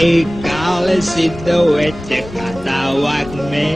ඒ කාලෙ සිද්ධ වෙච්ච කතාවක් මේ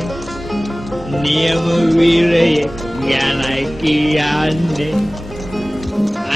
නියම වීරයෙක් ගැනයි කියන්නේ.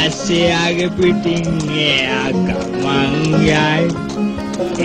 අස්සයාගේ පිටින් එයා ගමන් යයි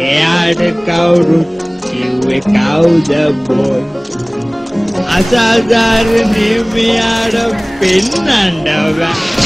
එයාට කවුරුත් කිව්වේ කවුද බොයි? අසාධාරණේ මෙයාට පෙන්නන්න බෑ.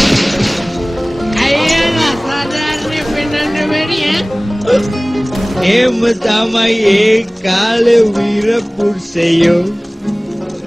એમતામાં એ કાલ વીર પુરસેયો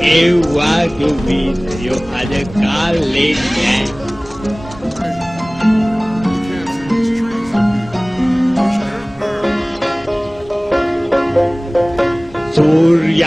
એ વાગ વીર્યો આજે કાલે જાય ಸೂರ್ಯ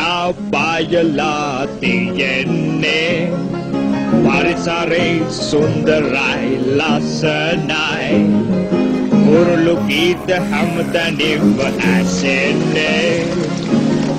ಬಾಯಲಾತಿಯನ್ನೇ ಪರಿಸರೆ ಸುಂದರ ಲಸನಾಯ್ මුරුළු ගීත හැමතැනින්ම ඇසෙන්නේ.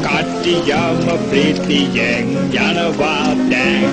කට්ටියම ප්‍රීතියෙන් යනවා දැන්.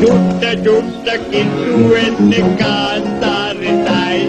චුට්ට චුට්ට කිට්ටු වෙන්නේ කාන්තාරිතයි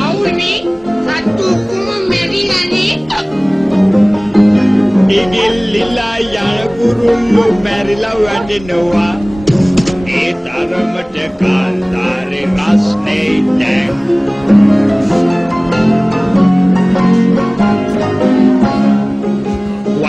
අවුනේ සත්තු ඔක්කොම මැරිලානේ ඉගිල්ලිලා යන කුරුල්ලු මැරිලා වැටෙනවා. ඒ තරමට කාන්තාරේ රස්නේ දැන්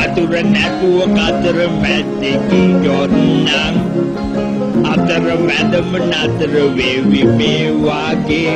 වතුර නැතුව කතර මැද්දකින් යොන්නම් අතර මැදම නතර වේවි මේ වාගේ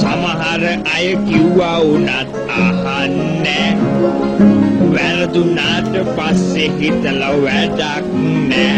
සමහර අය කිව්වා වුණත් අහන්නේ වැරදුනාට පස්සේ හිතලා වැඩක් නෑ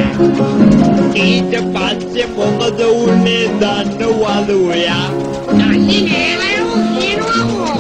ඊට පස්සේ මොකද වුනේ දන්නවද ඔයා දන්නේ නෑවලු කියනවාකෝ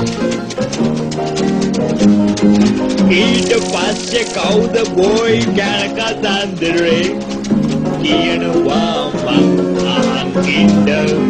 ඊට පස්සේ කවුද බෝයි ගැන කතන්දරේ කියනවා මං අහන් ඉන්න. දැන්